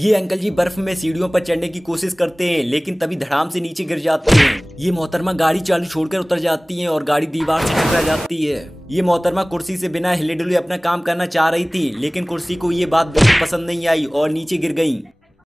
ये अंकल जी बर्फ़ में सीढ़ियों पर चढ़ने की कोशिश करते हैं, लेकिन तभी धड़ाम से नीचे गिर जाते हैं। ये मोहतरमा गाड़ी चालू छोड़कर उतर जाती है और गाड़ी दीवार से टकरा जाती है। ये मोहतरमा कुर्सी से बिना हिले डुले अपना काम करना चाह रही थी, लेकिन कुर्सी को ये बात बिल्कुल पसंद नहीं आई और नीचे गिर गई।